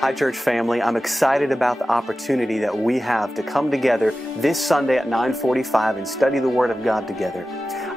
Hi, church family. I'm excited about the opportunity that we have to come together this Sunday at 9:45 and study the Word of God together.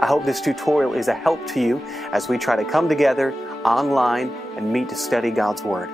I hope this tutorial is a help to you as we try to come together online and meet to study God's Word.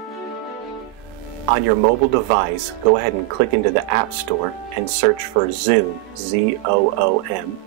On your mobile device, go ahead and click into the App Store and search for Zoom, Z O O M,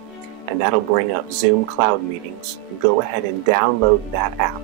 and that'll bring up Zoom Cloud Meetings. Go ahead and download that app.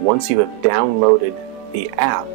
Once you have downloaded the app,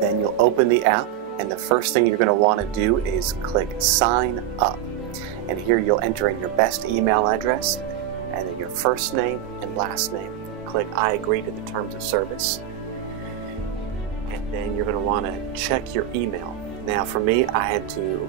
then you'll open the app, and the first thing you're going to want to do is click Sign Up. And here you'll enter in your best email address, and then your first name and last name. Click I agree to the terms of service. And then you're going to want to check your email. Now, for me, I had to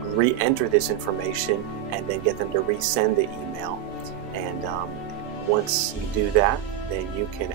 re enter this information and then get them to resend the email. And um, once you do that, then you can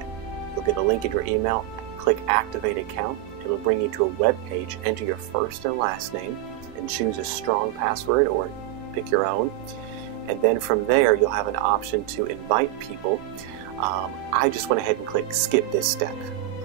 You'll get a link in your email, click Activate Account. It will bring you to a web page. Enter your first and last name and choose a strong password or pick your own. And then from there, you'll have an option to invite people. Um, I just went ahead and clicked skip this step.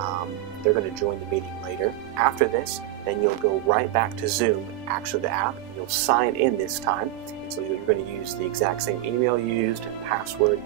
Um, they're going to join the meeting later. After this, then you'll go right back to Zoom, actually the app, and you'll sign in this time. So you're going to use the exact same email you used and password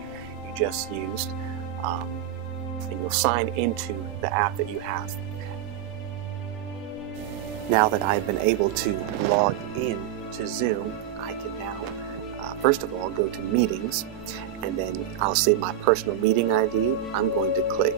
you just used. Um, and you'll sign into the app that you have. Now that I've been able to log in to Zoom, I can now, uh, first of all, go to meetings, and then I'll see my personal meeting ID. I'm going to click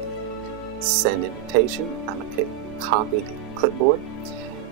send invitation. I'm going to click copy to clipboard,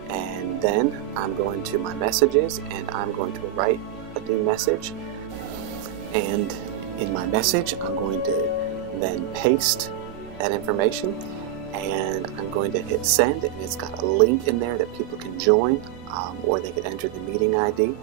and then I'm going to my messages, and I'm going to write a new message. And in my message, I'm going to then paste that information and I'm going to hit send and it's got a link in there that people can join um, or they could enter the meeting ID and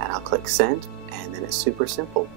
I'll click send and then it's super simple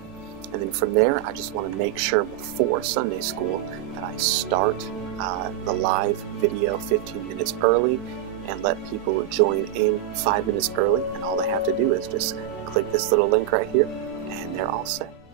and then from there I just want to make sure before Sunday school that I start uh, the live video 15 minutes early and let people join in five minutes early and all they have to do is just click this little link right here and they're all set.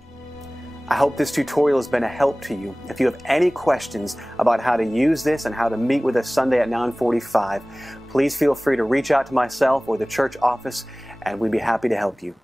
I hope this tutorial has been a help to you. If you have any questions about how to use this and how to meet with us Sunday at 945, please feel free to reach out to myself or the church office and we'd be happy to help you.